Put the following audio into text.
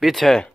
Bitte.